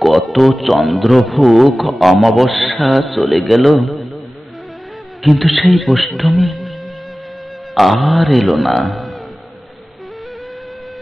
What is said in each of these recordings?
কত চন্দ্রভোগ অমাবস্যা চলে গেল। কিন্তু সেই অষ্টমী আর এলো না।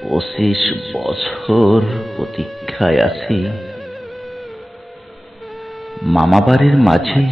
পঁচিশ বছর প্রতীক্ষায় আছি। মামাবাড়ির মাঝে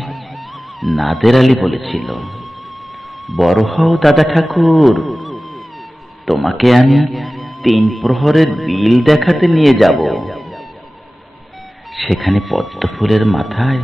নাদের আলী বলেছিল, বড় হও দাদা ঠাকুর, তোমাকে আমি তিন প্রহরের বিল দেখাতে নিয়ে যাব। সেখানে পদ্ম ফুলের মাথায়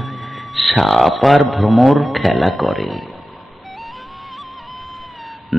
সাপ আর ভ্রমর খেলা করে।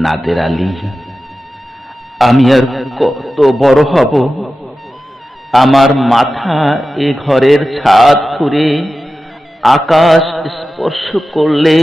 নাদের আলী, আমি আর কত বড় হব? আমার মাথা এ ঘরের ছাদ ফুরে আকাশ স্পর্শ করলে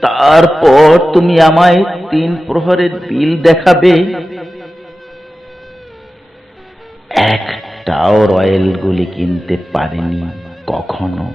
তারপর তুমি আমায় তিন প্রহরের বিল দেখাবে। একটাও রয়্যাল গুলি কিনতে পারেনি কখনো।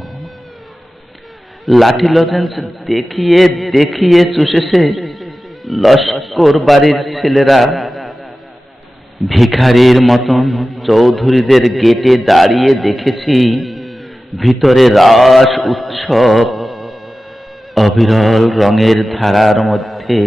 লাঠি লজেন্স দেখিয়ে দেখিয়ে চুষেছে লস্কর বাড়ির ছেলেরা। ভিখারির মতন চৌধুরীদের গেটে দাঁড়িয়ে দেখেছি ভিতরে রাস উৎসব। অবিরল রঙের ধারার মধ্যে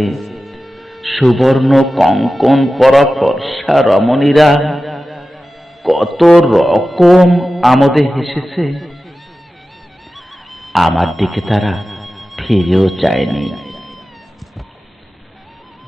সুবর্ণ কঙ্কন পরা ফর্সা রমণীরা কত রকম আমোদে হেসেছে। আমার দিকে তারা ফিরেও চায়নি।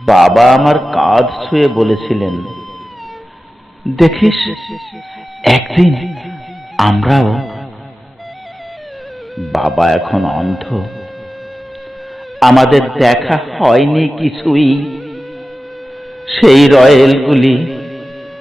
বাবা আমার কাঁধ ছুঁয়ে বলেছিলেন, দেখিস, একদিন আমরাও বাবা এখন অন্ধ। আমাদের দেখা হয়নি কিছুই। সেই রয়েলগুলি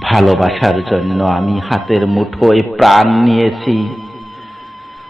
ভালোবাসার জন্য আমি হাতের মুঠোয় প্রাণ নিয়েছি।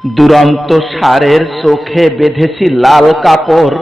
দুরন্ত সারের চোখে বেঁধেছি লাল কাপড়।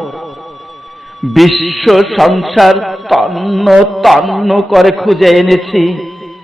বিশ্ব সংসার তন্ন তন্ন করে খুঁজে এনেছি।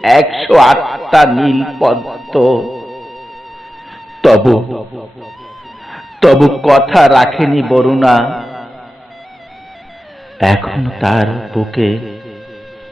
একশো আটটা নীল পদ্ম তবু তবু কথা রাখেনি বরুণা। এখন তার বুকে